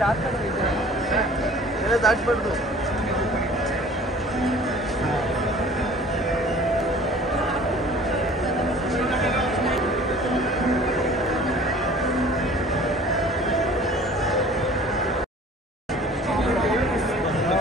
रात तक दो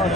सर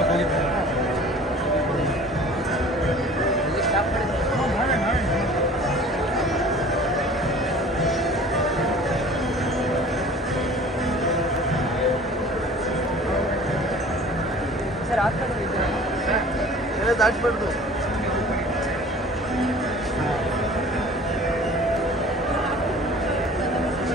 आप कर दो इधर सर दो।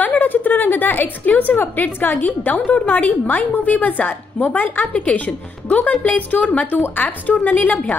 ಕನ್ನಡ ಚಿತ್ರರಂಗದ ಎಕ್ಸ್ಕ್ಲೂಸಿವ್ ಅಪ್ಡೇಟ್ಸ್ಗಾಗಿ ಡೌನ್ಲೋಡ್ ಮಾಡಿ my movie bazaar mobile application Google play store ಮತ್ತು ಆಪ್ ಸ್ಟೋರ್ನಲ್ಲಿ ಲಭ್ಯ.